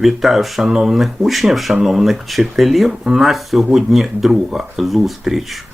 Вітаю шановних учнів, шановних вчителів. У нас сьогодні друга зустріч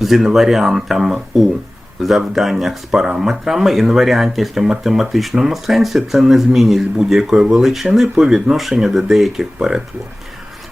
з інваріантами у завданнях з параметрами. Інваріантність у математичному сенсі це незмінність будь-якої величини по відношенню до деяких перетворень.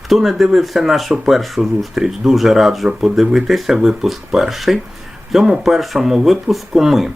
Хто не дивився нашу першу зустріч, дуже раджу подивитися. Випуск перший. В цьому першому випуску ми,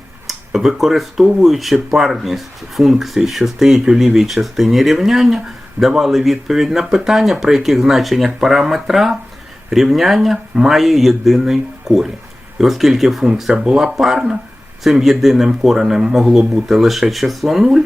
використовуючи парність функцій, що стоїть у лівій частині рівняння, давали відповідь на питання, при яких значеннях параметра рівняння має єдиний корінь. І оскільки функція була парна, цим єдиним коренем могло бути лише число 0.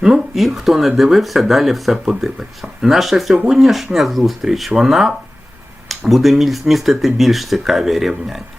Ну і хто не дивився, далі все подивиться. Наша сьогоднішня зустріч вона буде містити більш цікаві рівняння.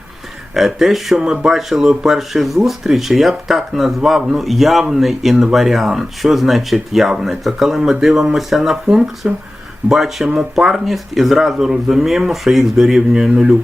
Е, Те, що ми бачили у першій зустрічі, я б так назвав ну, явний інваріант. Що значить явний? Це коли ми дивимося на функцію, бачимо парність і зразу розуміємо, що х дорівнює нулю.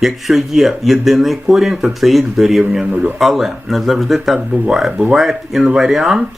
Якщо є єдиний корінь, то це х дорівнює нулю. Але не завжди так буває. Буває інваріант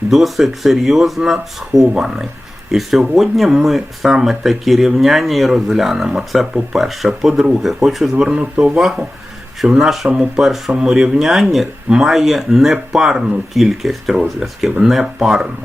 досить серйозно схований. І сьогодні ми саме такі рівняння і розглянемо. Це по-перше. По-друге, хочу звернути увагу, що в нашому першому рівнянні має непарну кількість розв'язків, непарну.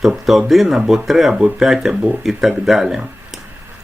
Тобто один або три, або п'ять, або і так далі.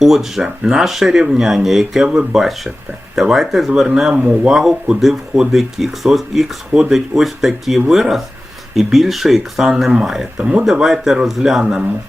Отже, наше рівняння, яке ви бачите, давайте звернемо увагу, куди входить х. Ось х входить ось такий вираз, і більше х немає. Тому давайте розглянемо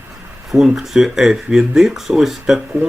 функцію f від x, ось таку.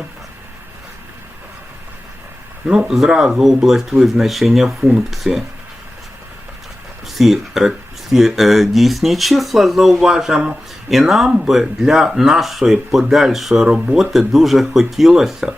Ну, зразу область визначення функції. Всі, всі е, дійсні числа зауважимо. І нам би для нашої подальшої роботи дуже хотілося б,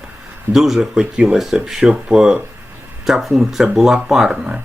дуже хотілося б, щоб е, ця функція була парною.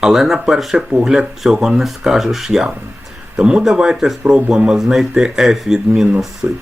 Але на перший погляд цього не скажеш явно. Тому давайте спробуємо знайти f від мінус x.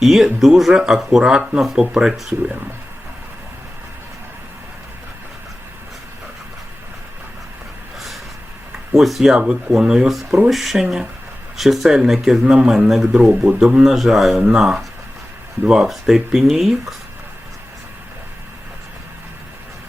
І дуже акуратно попрацюємо. Ось я виконую спрощення. Чисельник і знаменник дробу домножаю на 2 в степені х.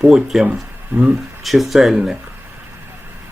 Потім чисельник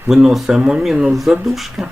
виносимо мінус задушки.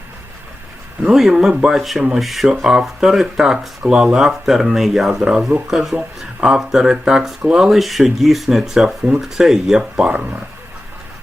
Ну і ми бачимо, що автори так склали, автор не я зразу кажу. Автори так склали, що дійсно ця функція є парною.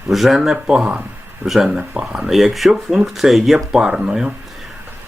Вже непогано. Вже непогано. Якщо функція є парною,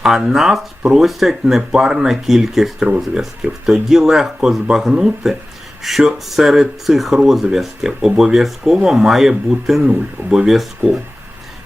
а нас просять непарна кількість розв'язків, тоді легко збагнути, що серед цих розв'язків обов'язково має бути 0. Обов'язково.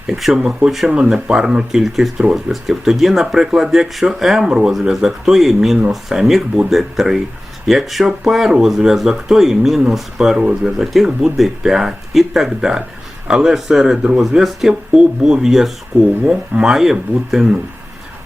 Якщо ми хочемо непарну кількість розв'язків. Тоді, наприклад, якщо m розв'язок, то і мінус m, їх буде 3. Якщо p розв'язок, то і мінус p розв'язок, їх буде 5 і так далі. Але серед розв'язків обов'язково має бути 0.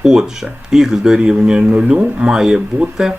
Отже, х дорівнює 0 має бути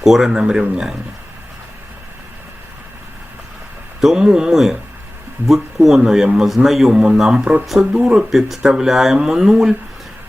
коренем рівняння. Тому ми виконуємо знайому нам процедуру, підставляємо 0.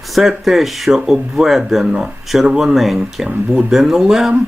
Все те, що обведено червоненьким, буде нулем.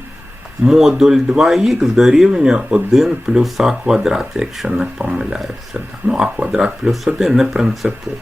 Модуль 2х дорівнює 1 плюс а квадрат, якщо не помиляюся. Ну, а квадрат плюс 1 не принципово.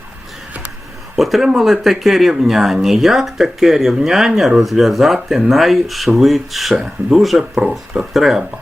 Отримали таке рівняння. Як таке рівняння розв'язати найшвидше? Дуже просто. Треба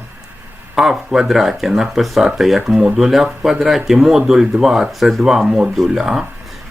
а в квадраті написати як модуль в квадраті. Модуль 2 це 2 модуля.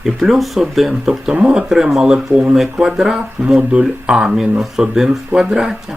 І плюс 1. Тобто ми отримали повний квадрат, модуль а мінус 1 в квадраті.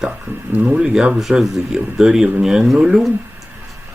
Так, 0 я вже з'їв. Дорівнює 0.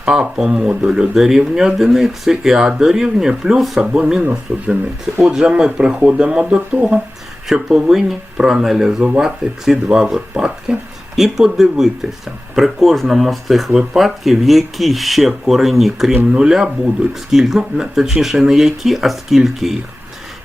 А по модулю дорівнює одиниці, і А дорівнює плюс або мінус одиниці. Отже, ми приходимо до того, що повинні проаналізувати ці два випадки і подивитися при кожному з цих випадків, які ще корені, крім нуля, будуть, скільки, ну, точніше, не які, а скільки їх.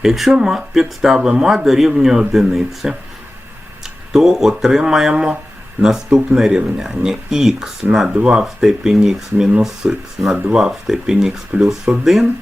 Якщо ми підставимо А дорівнює одиниці, то отримаємо наступне рівняння. х на 2 в степені х мінус х на 2 в степені х плюс 1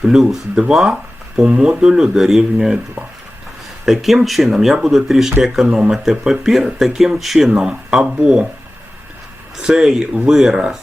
плюс 2 по модулю дорівнює 2. Таким чином, я буду трішки економити папір. Таким чином, або цей вираз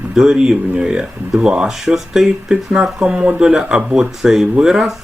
дорівнює 2, що стоїть під знаком модуля, або цей вираз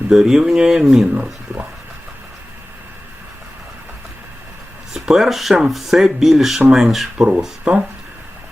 дорівнює мінус 2. З першим все більш-менш просто.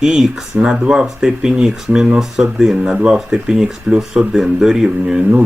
х на 2 в степені х мінус 1 на 2 в степені х плюс 1 дорівнює 0.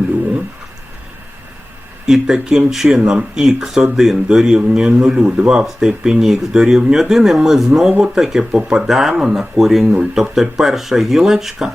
І таким чином х1 дорівнює 0, 2 в степені х дорівнює 1, і ми знову таки попадаємо на корінь 0. Тобто перша гілочка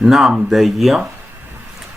нам дає,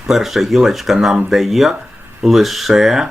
перша гілочка нам дає лише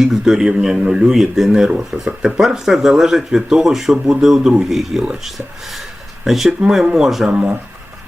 х дорівнює 0 єдиний розв'язок. Тепер все залежить від того, що буде у другій гілочці. Значить, ми можемо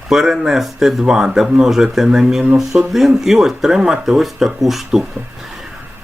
перенести 2, домножити на мінус 1 і отримати ось таку штуку.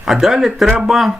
А далі треба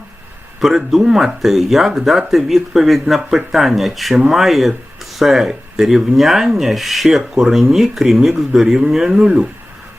придумати, як дати відповідь на питання, чи має це рівняння ще корені, крім х дорівнює 0.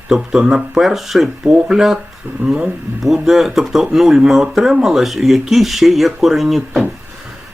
Тобто, на перший погляд, ну, буде. Тобто 0 ми отримали, які ще є корені тут.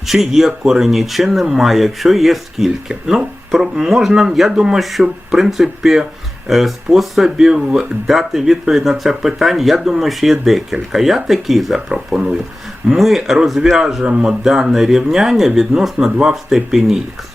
Чи є корені, чи немає, якщо є скільки. Ну, можна, я думаю, що в принципі е, способів дати відповідь на це питання, я думаю, що є декілька. Я такий запропоную. Ми розв'яжемо дане рівняння відносно 2 в степені х.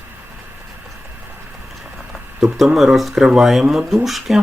Тобто ми розкриваємо дужки,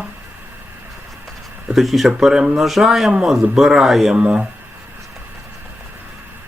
точніше перемножаємо, збираємо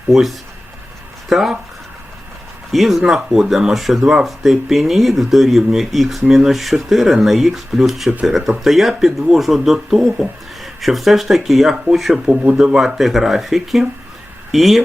ось так. І знаходимо, що 2 в степені х дорівнює х мінус 4 на х плюс 4. Тобто я підвожу до того, що все ж таки я хочу побудувати графіки і,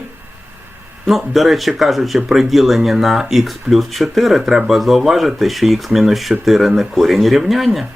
ну, до речі кажучи, при діленні на х плюс 4 треба зауважити, що х мінус 4 не корінь рівняння.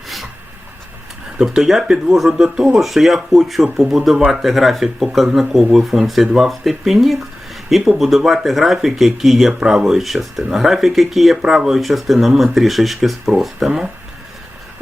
Тобто я підвожу до того, що я хочу побудувати графік показникової функції 2 в степені х, і побудувати графік, який є правою частиною. Графік, який є правою частиною, ми трішечки спростимо,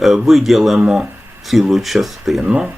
Е, виділимо цілу частину.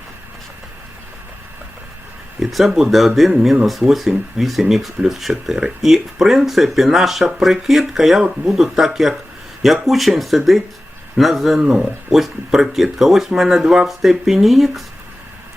І це буде 1 мінус 8, 8х плюс 4. І, в принципі, наша прикидка, я от буду так, як, як учень сидить на ЗНО. Ось прикидка. Ось в мене 2 в степені х,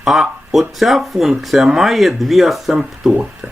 а оця функція має дві асимптоти.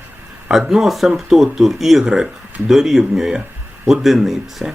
Одну асимптоту y дорівнює одиниці.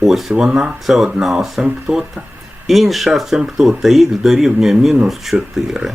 Ось вона, це одна асимптота. Інша асимптота х дорівнює мінус 4.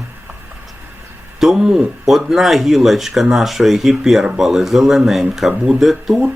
Тому одна гілочка нашої гіперболи зелененька буде тут,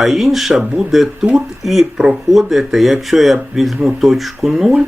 а інша буде тут і проходити, якщо я візьму точку 0,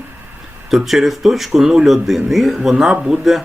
то через точку 0,1 і вона буде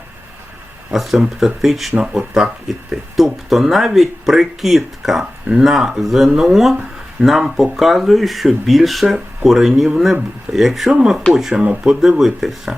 асимптотично отак іти. Тобто навіть прикидка на ЗНО нам показує, що більше коренів не буде. Якщо ми хочемо подивитися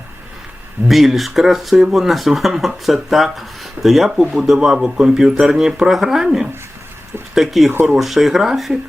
більш красиво, назвемо це так, то я побудував у комп'ютерній програмі такий хороший графік.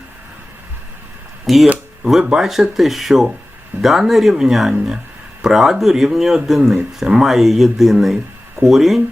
І ви бачите, що дане рівняння пра дорівнює одиниці, має єдиний корінь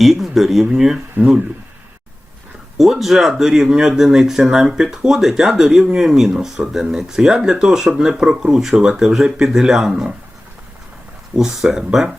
х дорівнює 0. Отже, а дорівнює одиниці нам підходить, а дорівнює мінус одиниці. Я для того, щоб не прокручувати, вже підгляну у себе.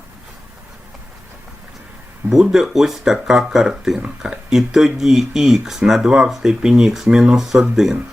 Буде ось така картинка. І тоді х на 2 в степені х мінус 1.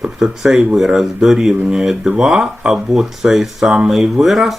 Тобто цей вираз дорівнює 2, або цей самий вираз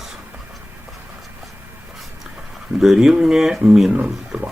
дорівнює мінус 2.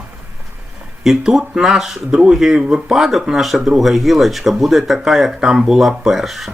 І тут наш другий випадок, наша друга гілочка буде така, як там була перша.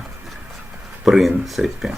В принципі,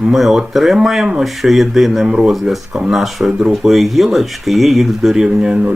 ми отримаємо, що єдиним розв'язком нашої другої гілочки є х дорівнює 0.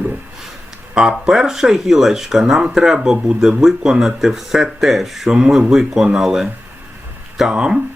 А перша гілочка нам треба буде виконати все те, що ми виконали там.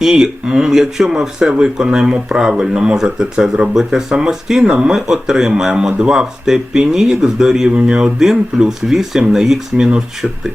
І якщо ми все виконаємо правильно, можете це зробити самостійно, ми отримаємо 2 в степені х дорівнює 1 плюс 8 на х мінус 4.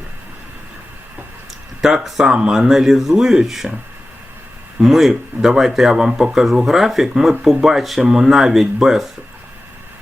Так само аналізуючи, ми, давайте я вам покажу графік, ми побачимо навіть без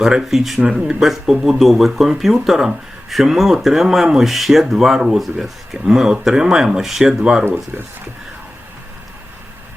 графічної, без побудови комп'ютером, що ми отримаємо ще два розв'язки. Ми отримаємо ще два розв'язки.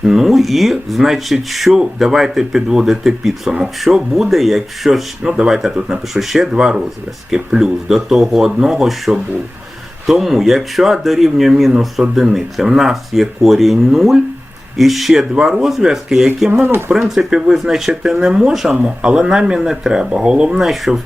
Ну і, значить, що давайте підводити підсумок. Що буде, якщо ну давайте я тут напишу ще два розв'язки, плюс до того одного, що було. Тому, якщо а дорівнює мінус одиниці, в нас є корінь 0 і ще два розв'язки, які ми, ну, в принципі, визначити не можемо, але нам і не треба. Головне, що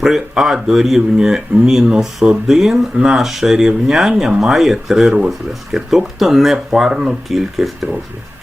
при а дорівнює мінус 1 наше рівняння має три розв'язки, тобто непарну кількість розв'язків.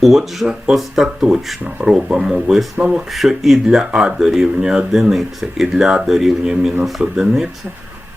Отже, остаточно робимо висновок, що і для А дорівнює одиниці, і для А дорівнює мінус одиниці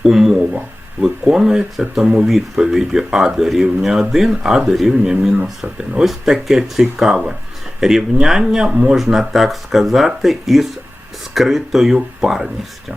умова виконується, тому відповіддю А дорівнює 1, А дорівнює мінус 1. Ось таке цікаве рівняння, можна так сказати, із скритою парністю.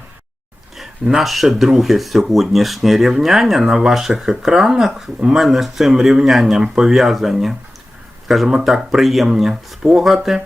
Наше друге сьогоднішнє рівняння на ваших екранах. У мене з цим рівнянням пов'язані, скажімо так, приємні спогади.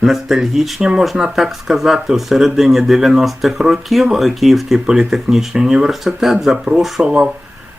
Ностальгічні, можна так сказати, у середині 90-х років Київський політехнічний університет запрошував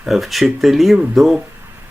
е, вчителів до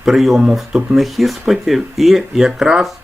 прийому вступних іспитів, і якраз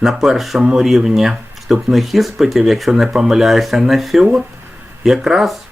на першому рівні вступних іспитів, якщо не помиляюся, на ФІОТ, якраз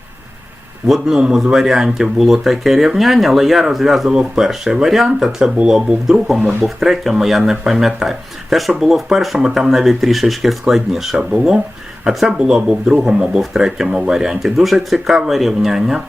в одному з варіантів було таке рівняння, але я розв'язував перший варіант, а це було або в другому, або в третьому, я не пам'ятаю. Те, що було в першому, там навіть трішечки складніше було. А це було або в другому, або в третьому варіанті. Дуже цікаве рівняння.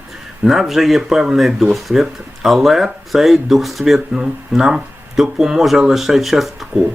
У нас вже є певний досвід, але цей досвід ну, нам допоможе лише частково.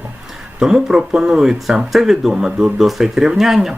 Тому пропонується, це відоме до- досить рівняння.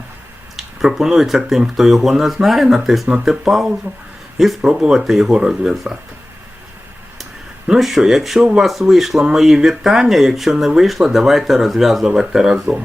Пропонується тим, хто його не знає, натиснути паузу і спробувати його розв'язати. Ну що, якщо у вас вийшло мої вітання, якщо не вийшло, давайте розв'язувати разом.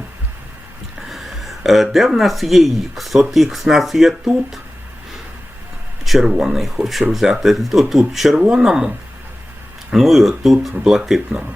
Е, Де в нас є х? От х у нас є тут. Червоний хочу взяти. Отут в червоному, ну і отут в блакитному.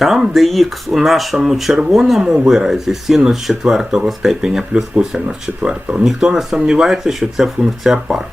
Там, де х у нашому червоному виразі синус четвертого степеня плюс косинус четвертого, ніхто не сумнівається, що це функція парна.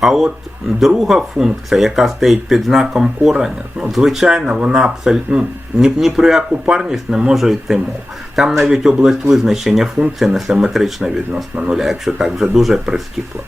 А от друга функція, яка стоїть під знаком кореня, ну, звичайно, вона абсолютно ну, ні, ні про яку парність не може йти мова. Там навіть область визначення функції несиметрична відносно нуля, якщо так вже дуже прискіпливо.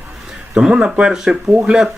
Тому, на перший погляд,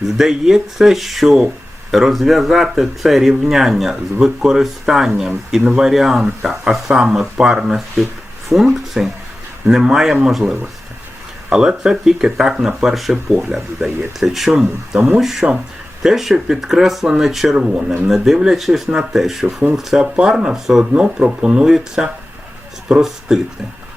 здається, що розв'язати це рівняння з використанням інваріанта, а саме парності функцій, немає можливості. Але це тільки так на перший погляд здається. Чому? Тому що те, що підкреслене червоним, не дивлячись на те, що функція парна все одно пропонується спростити.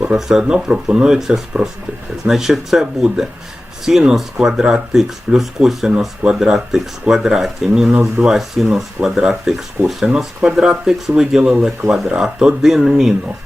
Все одно пропонується спростити. Значить, це буде синус квадрат х плюс косинус квадрат х в квадраті мінус 2 синус квадрат х косинус квадрат х виділили квадрат. 1 мінус.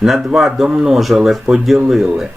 На 2 домножили, поділили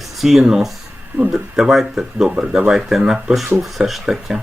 синус. Ну, давайте, добре, давайте напишу все ж таки.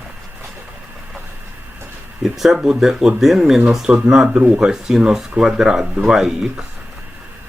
І це буде 1 мінус 1 друга синус квадрат 2х.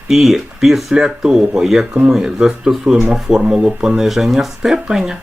І після того, як ми застосуємо формулу пониження степеня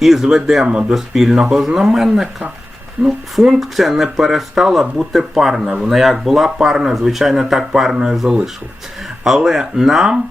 і зведемо до спільного знаменника, ну, функція не перестала бути парною. Вона як була парною, звичайно, так парною залишилась. Але нам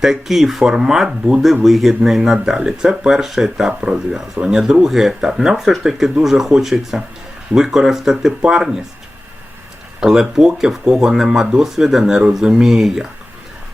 такий формат буде вигідний надалі. Це перший етап розв'язування. Другий етап. Нам все ж таки дуже хочеться використати парність. Але поки в кого нема досвіду, не розуміє як.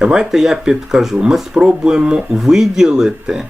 Давайте я підкажу. Ми спробуємо виділити,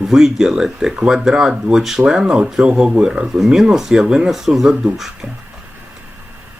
виділити квадрат двочлена у цього виразу. Мінус я винесу за дужки.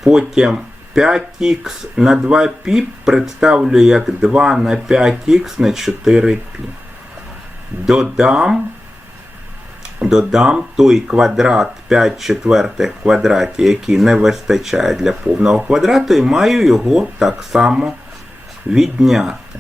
Потім 5х на 2π представлю як 2 на 5х на 4π. Додам додам той квадрат 5 четвертих квадраті, який не вистачає для повного квадрату, і маю його так само відняти.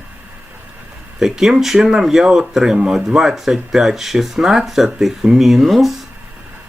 Таким чином я отримую 25 шістнадцятих мінус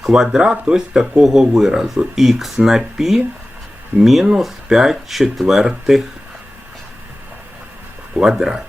квадрат ось такого виразу. х на π мінус 5 четвертих в квадраті.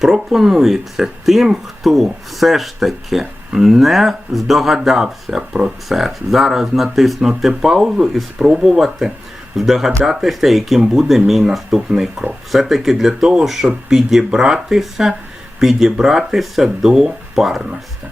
Пропонується тим, хто все ж таки не здогадався про це, зараз натиснути паузу і спробувати здогадатися, яким буде мій наступний крок. Все-таки для того, щоб підібратися, підібратися до парності.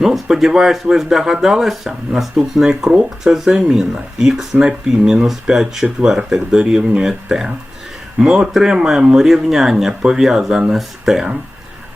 Ну, сподіваюсь, ви здогадалися. Наступний крок це заміна. х на π мінус 5 четвертих дорівнює t. Ми отримаємо рівняння пов'язане з t,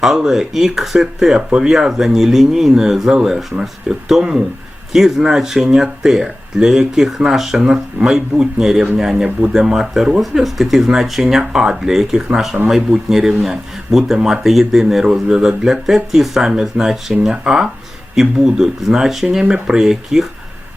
але х і t пов'язані лінійною залежністю. Тому ті значення t, для яких наше майбутнє рівняння буде мати розв'язки, ті значення а, для яких наше майбутнє рівняння буде мати єдиний розв'язок для t, ті самі значення а і будуть значеннями, при яких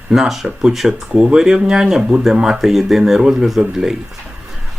наше початкове рівняння буде мати єдиний розв'язок для х.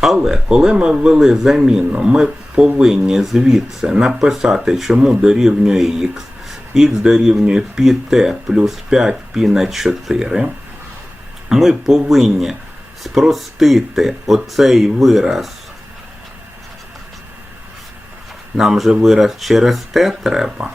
Але коли ми ввели заміну, ми повинні звідси написати, чому дорівнює х. х дорівнює πt плюс 5π на 4. Ми повинні спростити оцей вираз. Нам же вираз через t треба.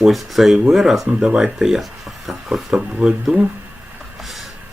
ось цей вираз, ну давайте я так от обведу.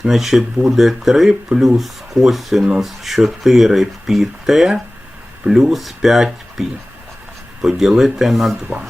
Значить, буде 3 плюс косинус 4 πt плюс 5π. Поділити на 2.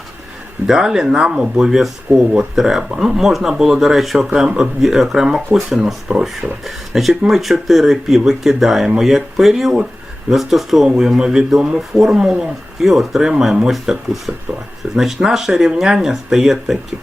Далі нам обов'язково треба. Ну, можна було, до речі, окремо, окремо косинус спрощувати. Значить, ми 4π викидаємо як період, застосовуємо відому формулу і отримаємо ось таку ситуацію. Значить, наше рівняння стає таким.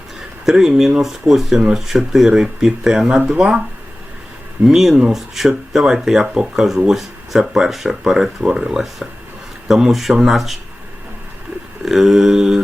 3 мінус косинус 4 πt на 2. Мінус 4, давайте я покажу, ось це перше перетворилося. Тому що в нас е,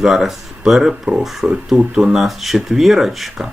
зараз перепрошую, тут у нас четвірочка,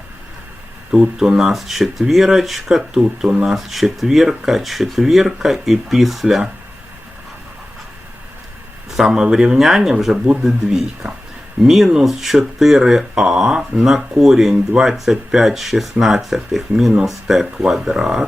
тут у нас четвірочка, тут у нас четвірка, четвірка, і після саме врівняння вже буде двійка. Мінус 4а на корінь 25 шістнадцятих мінус t квадрат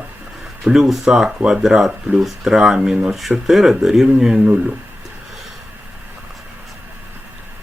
плюс а квадрат плюс 3а мінус 4 дорівнює 0.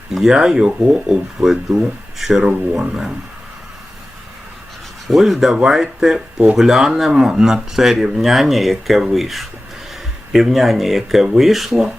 Я його обведу червоним. Ось давайте поглянемо на це рівняння, яке вийшло. Рівняння, яке вийшло,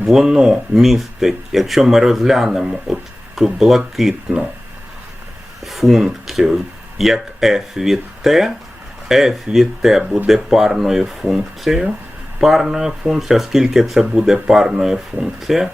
воно містить, якщо ми розглянемо от цю блакитну функцію як f від t, f від t буде парною функцією. Парною функцією, оскільки це буде парною функцією,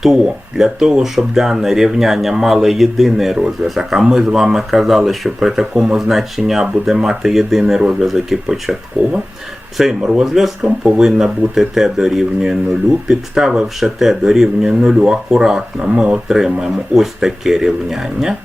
то для того, щоб дане рівняння мало єдиний розв'язок, а ми з вами казали, що при такому значенні буде мати єдиний розв'язок і початково, цим розв'язком повинна бути t дорівнює 0. Підставивши t дорівнює 0 акуратно, ми отримаємо ось таке рівняння.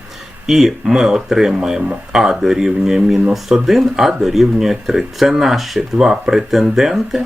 І ми отримаємо А дорівнює мінус 1, А дорівнює 3. Це наші два претенденти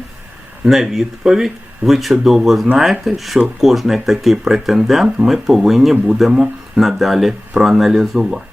на відповідь. Ви чудово знаєте, що кожний такий претендент ми повинні будемо надалі проаналізувати.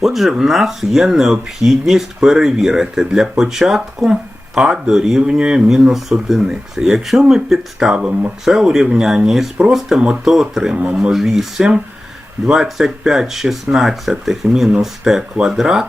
Отже, в нас є необхідність перевірити для початку А дорівнює мінус одиниці. Якщо ми підставимо це урівняння і спростимо, то отримаємо 8, 25 шістнадцятих мінус t квадрат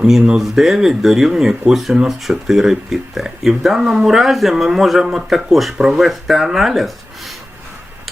мінус 9 дорівнює косинус 4 πt. І в даному разі ми можемо також провести аналіз,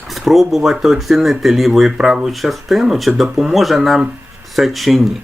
спробувати оцінити ліву і праву частину, чи допоможе нам це чи ні.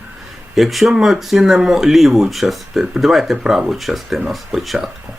Якщо ми оцінимо ліву частину, давайте праву частину спочатку,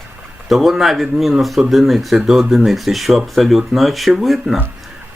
то вона від мінус одиниці до одиниці, що абсолютно очевидно.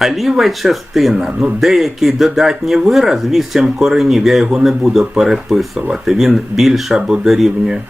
А ліва частина, ну, деякий додатній вираз, 8 коренів, я його не буду переписувати, він більше або дорівнює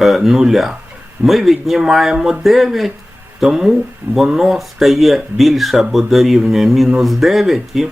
е, нуля. Ми віднімаємо 9, тому воно стає більше або дорівнює мінус 9 і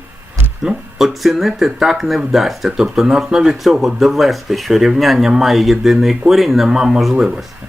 ну, оцінити так не вдасться. Тобто на основі цього довести, що рівняння має єдиний корінь, нема можливості.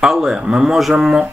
Але ми можемо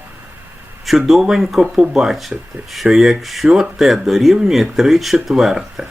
чудовенько побачити, що якщо t дорівнює 3 четвертих,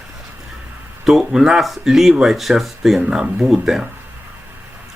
то в нас ліва частина буде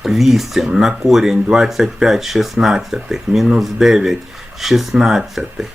8 на корінь 25 шістнадцятих мінус 9 шістнадцятих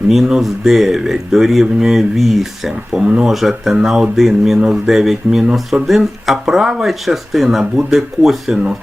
мінус 9 дорівнює 8 помножити на 1 мінус 9 мінус 1, а права частина буде косинус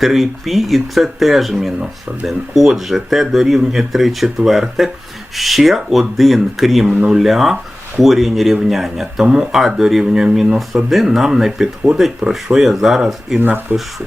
3π і це теж мінус 1. Отже, те дорівнює 3 четвертих, ще один крім нуля корінь рівняння. Тому а дорівнює мінус 1 нам не підходить, про що я зараз і напишу.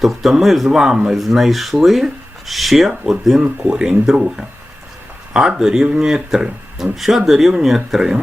Тобто ми з вами знайшли ще один корінь. Друге. А дорівнює 3. Якщо дорівнює 3,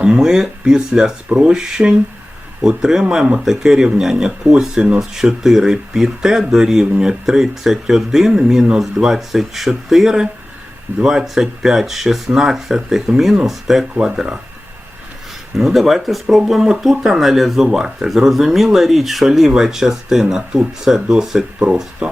ми після спрощень отримаємо таке рівняння. Косинус 4 піт дорівнює 31 мінус 24, 25 шістнадцятих мінус t квадрат. Ну, давайте спробуємо тут аналізувати. Зрозуміла річ, що ліва частина тут це досить просто.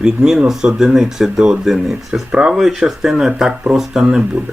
Від мінус одиниці до одиниці. З правою частиною так просто не буде.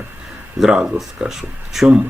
Зразу скажу. Чому?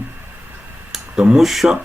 Тому що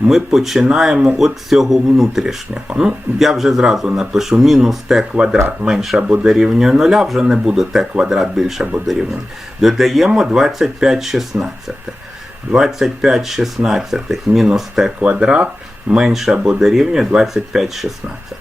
ми починаємо от цього внутрішнього. Ну, я вже зразу напишу мінус t квадрат менше або дорівнює 0, вже не буде t квадрат більше або дорівнює 0. Додаємо 25 шістнадцятих. 25 шістнадцятих мінус t квадрат менше або дорівнює 25 шістнадцятих.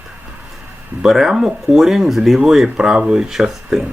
Беремо корінь з лівої правої частини.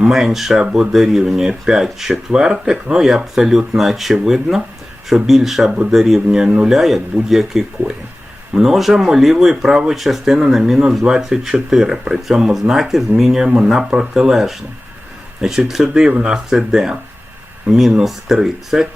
Менше або дорівнює 5 четвертих, ну і абсолютно очевидно, що більше або дорівнює 0, як будь-який корінь. Множимо ліву і праву частину на мінус 24. При цьому знаки змінюємо на протилежні. Значить, сюди в нас іде мінус 30.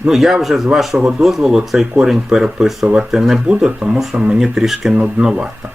Ну, я вже з вашого дозволу цей корінь переписувати не буду, тому що мені трішки нудновато.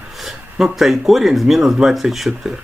Ну, цей корінь з мінус 24.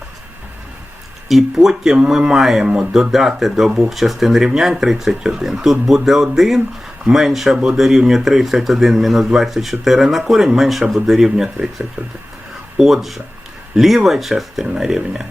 І потім ми маємо додати до обох частин рівнянь 31. Тут буде 1, менше або дорівнює 31 мінус 24 на корінь, менше або дорівнює 31. Отже, ліва частина рівняння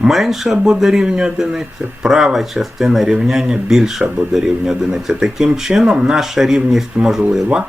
менше або дорівнює одиниці, права частина рівняння більше або дорівнює одиниці. Таким чином, наша рівність можлива,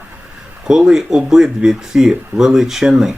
коли обидві ці величини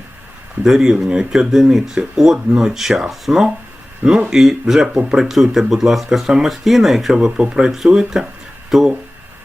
дорівнюють одиниці одночасно. Ну і вже попрацюйте, будь ласка, самостійно. Якщо ви попрацюєте, то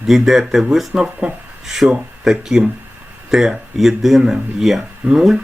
дійдете висновку, що таким Т єдиним є 0.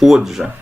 Отже,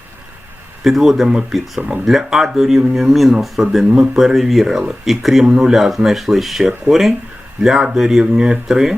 підводимо підсумок. Для А дорівнює мінус 1 ми перевірили і крім нуля знайшли ще корінь. Для А дорівнює 3,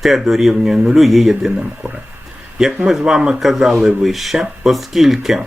Т дорівнює 0 є єдиним коренем. Як ми з вами казали вище, оскільки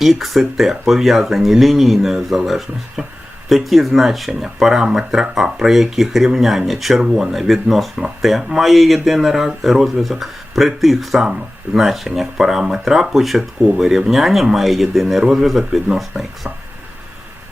X і T пов'язані лінійною залежністю, то ті значення параметра А, при яких рівняння червоне відносно T має єдиний розв'язок, при тих самих значеннях параметра початкове рівняння має єдиний розв'язок відносно X.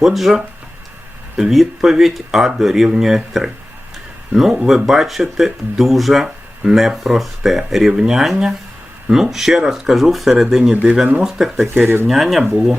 Отже, відповідь А дорівнює 3. Ну, ви бачите дуже непросте рівняння. Ну, ще раз скажу, в середині 90-х таке рівняння було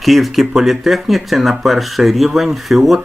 в Київській політехніці на перший рівень ФІОТ,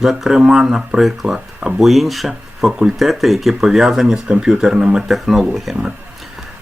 зокрема, наприклад, або інші факультети, які пов'язані з комп'ютерними технологіями.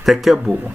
Таке було.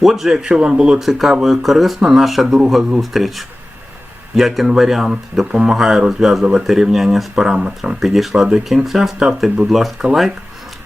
Отже, якщо вам було цікаво і корисно, наша друга зустріч, як інваріант, допомагає розв'язувати рівняння з параметром, підійшла до кінця. Ставте, будь ласка, лайк,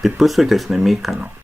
підписуйтесь на мій канал.